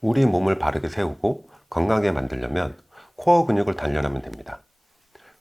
우리 몸을 바르게 세우고 건강하게 만들려면 코어 근육을 단련하면 됩니다.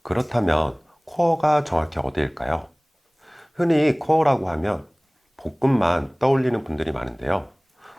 그렇다면 코어가 정확히 어디일까요? 흔히 코어라고 하면 복근만 떠올리는 분들이 많은데요.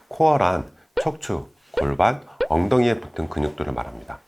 코어란 척추, 골반, 엉덩이에 붙은 근육들을 말합니다.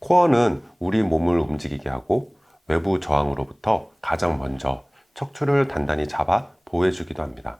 코어는 우리 몸을 움직이게 하고 외부 저항으로부터 가장 먼저 척추를 단단히 잡아 보호해주기도 합니다.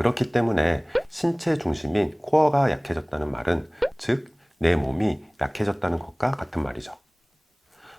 그렇기 때문에 신체 중심인 코어가 약해졌다는 말은 즉, 내 몸이 약해졌다는 것과 같은 말이죠.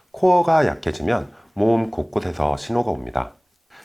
코어가 약해지면 몸 곳곳에서 신호가 옵니다.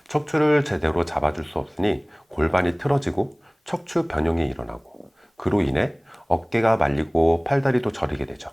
척추를 제대로 잡아줄 수 없으니 골반이 틀어지고 척추 변형이 일어나고 그로 인해 어깨가 말리고 팔다리도 저리게 되죠.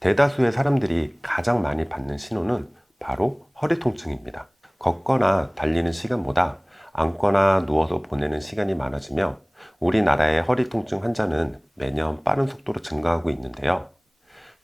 대다수의 사람들이 가장 많이 받는 신호는 바로 허리 통증입니다. 걷거나 달리는 시간보다 앉거나 누워서 보내는 시간이 많아지며 우리나라의 허리 통증 환자는 매년 빠른 속도로 증가하고 있는데요.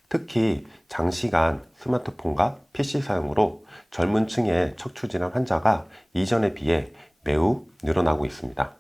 특히 장시간 스마트폰과 PC 사용으로 젊은 층의 척추질환 환자가 이전에 비해 매우 늘어나고 있습니다.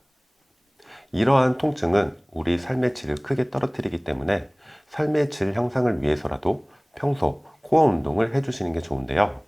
이러한 통증은 우리 삶의 질을 크게 떨어뜨리기 때문에 삶의 질 향상을 위해서라도 평소 코어 운동을 해주시는 게 좋은데요.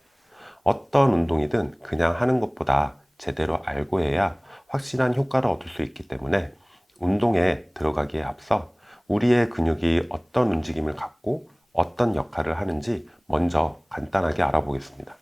어떤 운동이든 그냥 하는 것보다 제대로 알고 해야 확실한 효과를 얻을 수 있기 때문에 운동에 들어가기에 앞서 우리의 근육이 어떤 움직임을 갖고 어떤 역할을 하는지 먼저 간단하게 알아보겠습니다.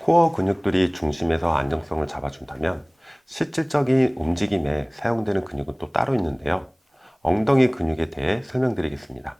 코어 근육들이 중심에서 안정성을 잡아준다면 실질적인 움직임에 사용되는 근육은 또 따로 있는데요. 엉덩이 근육에 대해 설명드리겠습니다.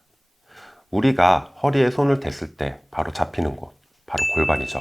우리가 허리에 손을 댔을 때 바로 잡히는 곳, 바로 골반이죠.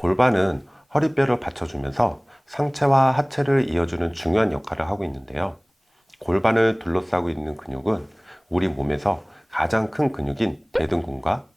골반은 허리뼈를 받쳐주면서 상체와 하체를 이어주는 중요한 역할을 하고 있는데요. 골반을 둘러싸고 있는 근육은 우리 몸에서 가장 큰 근육인 대등근과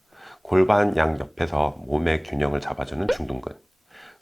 골반 양 옆에서 몸의 균형을 잡아주는 중둔근,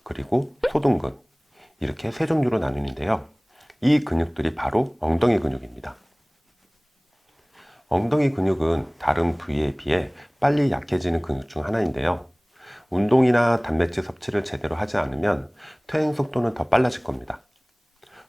그리고 소둔근, 이렇게 세 종류로 나누는데요. 이 근육들이 바로 엉덩이 근육입니다. 엉덩이 근육은 다른 부위에 비해 빨리 약해지는 근육 중 하나인데요. 운동이나 단백질 섭취를 제대로 하지 않으면 퇴행 속도는 더 빨라질 겁니다.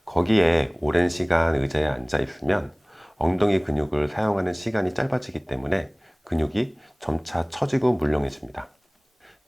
거기에 오랜 시간 의자에 앉아 있으면 엉덩이 근육을 사용하는 시간이 짧아지기 때문에 근육이 점차 처지고 물렁해집니다.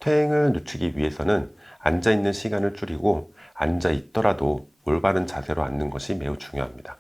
퇴행을 늦추기 위해서는 앉아 있는 시간을 줄이고 앉아 있더라도 올바른 자세로 앉는 것이 매우 중요합니다.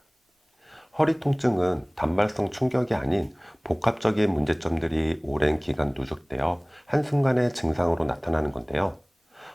허리 통증은 단발성 충격이 아닌 복합적인 문제점들이 오랜 기간 누적되어 한순간의 증상으로 나타나는 건데요.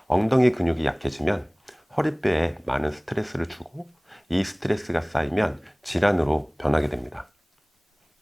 엉덩이 근육이 약해지면 허리뼈에 많은 스트레스를 주고 이 스트레스가 쌓이면 질환으로 변하게 됩니다.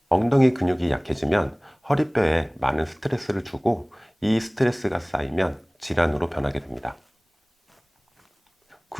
엉덩이 근육이 약해지면 허리뼈에 많은 스트레스를 주고 이 스트레스가 쌓이면 질환으로 변하게 됩니다.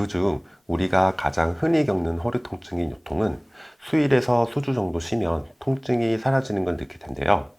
그중 우리가 가장 흔히 겪는 허리 통증인 요통은 수일에서 수주 정도 쉬면 통증이 사라지는 걸 느낄 텐데요.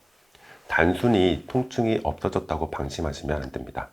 단순히 통증이 없어졌다고 방심하시면 안 됩니다.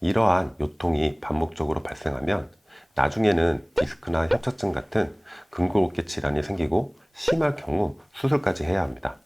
이러한 요통이 반복적으로 발생하면 나중에는 디스크나 협착증 같은 근골격계 질환이 생기고 심할 경우 수술까지 해야 합니다.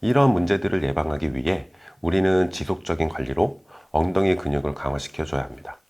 이런 문제들을 예방하기 위해 우리는 지속적인 관리로 엉덩이 근육을 강화시켜 줘야 합니다.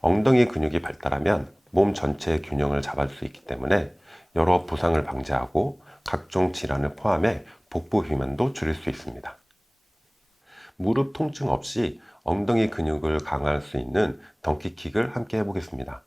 엉덩이 근육이 발달하면 몸 전체의 균형을 잡을 수 있기 때문에 여러 부상을 방지하고 각종 질환을 포함해 복부 비만도 줄일 수 있습니다. 무릎 통증 없이 엉덩이 근육을 강화할 수 있는 덩키킥을 함께 해보겠습니다.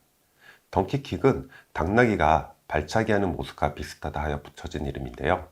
덩키킥은 당나귀가 발차기 하는 모습과 비슷하다 하여 붙여진 이름인데요.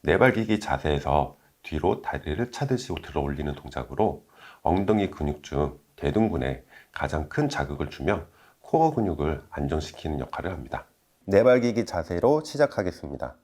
내발기기 자세에서 뒤로 다리를 차듯이 들어 올리는 동작으로 엉덩이 근육 중 대둔근에 가장 큰 자극을 주며 코어 근육을 안정시키는 역할을 합니다. 내발기기 자세로 시작하겠습니다.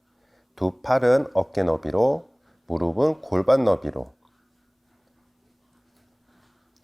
두 팔은 어깨 너비로, 무릎은 골반 너비로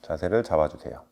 자세를 잡아주세요.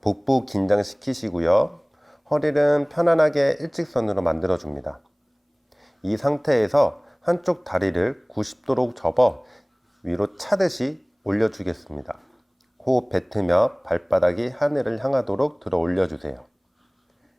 복부 긴장시키시고요. 허리는 편안하게 일직선으로 만들어줍니다. 이 상태에서 한쪽 다리를 90도로 접어 위로 차듯이 올려주겠습니다. 호흡 뱉으며 발바닥이 하늘을 향하도록 들어 올려주세요.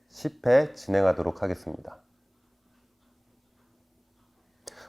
10회 진행하도록 하겠습니다.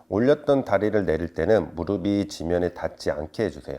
올렸던 다리를 내릴 때는 무릎이 지면에 닿지 않게 해주세요.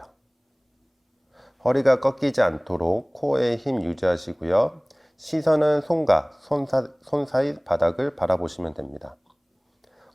허리가 꺾이지 않도록 코어에 힘 유지하시고요. 시선은 손과 손, 사, 손 사이 바닥을 바라보시면 됩니다.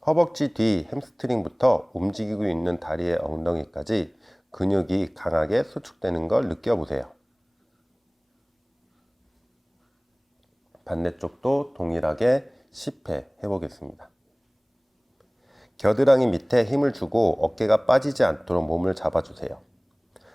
허벅지 뒤 햄스트링부터 움직이고 있는 다리의 엉덩이까지 근육이 강하게 수축되는 걸 느껴보세요. 반대쪽도 동일하게 10회 해보겠습니다. 겨드랑이 밑에 힘을 주고 어깨가 빠지지 않도록 몸을 잡아주세요.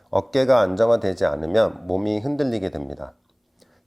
어깨가 안정화되지 않으면 몸이 흔들리게 됩니다.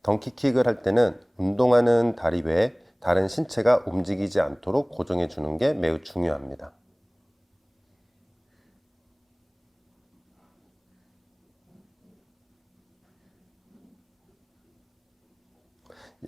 덩키킥을 할 때는 운동하는 다리 외에 다른 신체가 움직이지 않도록 고정해 주는 게 매우 중요합니다.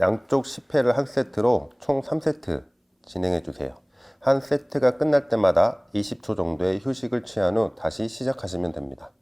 양쪽 10회를 한 세트로 총 3세트 진행해 주세요. 한 세트가 끝날 때마다 20초 정도의 휴식을 취한 후 다시 시작하시면 됩니다.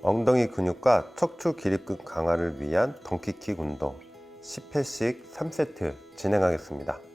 엉덩이 근육과 척추 기립근 강화를 위한 덩키킥 운동 10회씩 3세트 진행하겠습니다.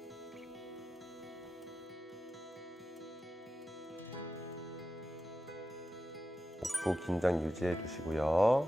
복부 긴장 유지해 주시고요.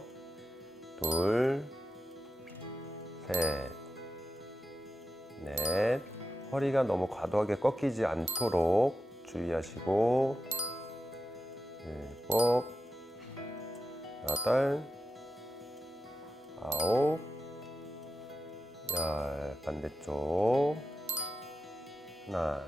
둘, 셋, 넷. 허리가 너무 과도하게 꺾이지 않도록 주의하시고 일곱, 여덟, 아홉, 열. 반대쪽 하나.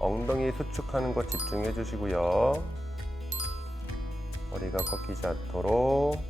엉덩이 수축하는 거 집중해 주시고요. 허리가 꺾이지 않도록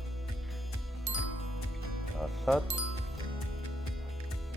여섯,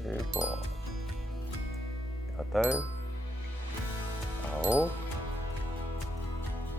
일곱, 여덟, 아홉,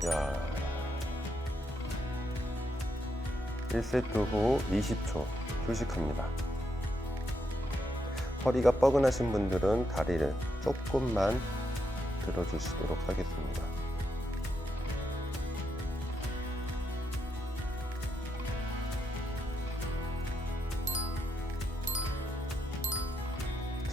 열. 1세트 후 20초 휴식합니다. 허리가 뻐근하신 분들은 다리를 조금만 들어주시도록 하겠습니다.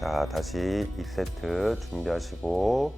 자, 다시 2세트 준비하시고.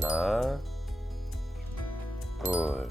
하나 둘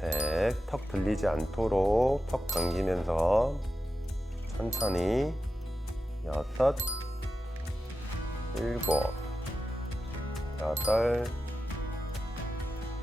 셋, 턱 들리지 않도록 턱 당기면서 천천히 여섯 일곱 여덟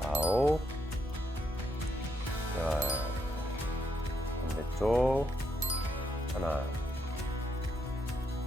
아홉 열. 반대쪽 하나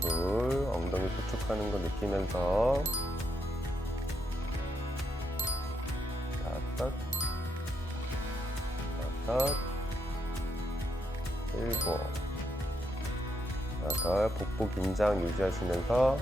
둘 엉덩이 수축하는 거 느끼면서. 다섯 여섯 일곱. 여덟 복부 긴장 유지하시면서.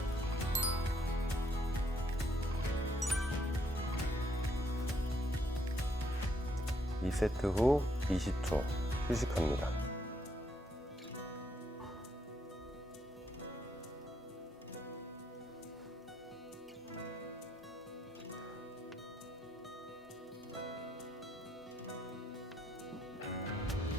이세트 후 20초 휴식합니다.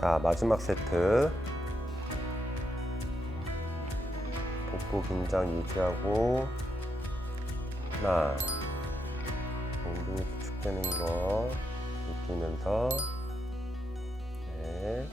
자, 마지막 세트. 복부 긴장 유지하고, 하나, 엉덩이 수축되는 거 느끼면서, 네,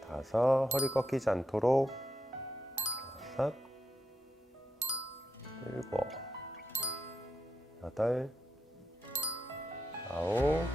다섯, 허리 꺾이지 않도록, 여섯, 일곱, 여덟, 아홉,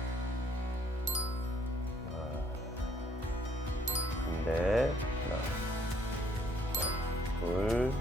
넷, 하나, 둘,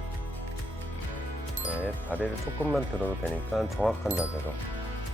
넷. 다리를 조금만 들어도 되니까 정확한 자세로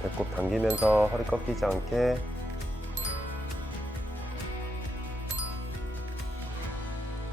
배꼽 당기면서 허리 꺾이지 않게.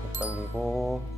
속 당기고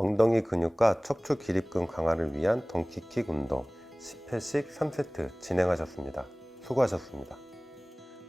엉덩이 근육과 척추 기립근 강화를 위한 덩키킥 운동 10회씩 3세트 진행하셨습니다. 수고하셨습니다.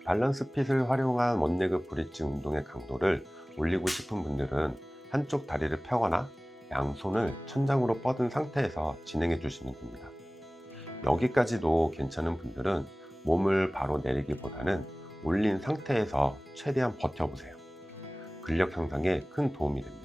밸런스 핏을 활용한 원레그 브릿지 운동의 강도를 올리고 싶은 분들은 한쪽 다리를 펴거나 양손을 천장으로 뻗은 상태에서 진행해 주시면 됩니다. 여기까지도 괜찮은 분들은 몸을 바로 내리기보다는 올린 상태에서 최대한 버텨보세요. 근력 향상에 큰 도움이 됩니다.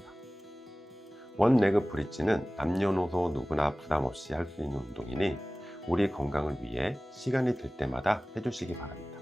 원 레그 브릿지는 남녀노소 누구나 부담 없이 할 수 있는 운동이니 우리 건강을 위해 시간이 될 때마다 해주시기 바랍니다.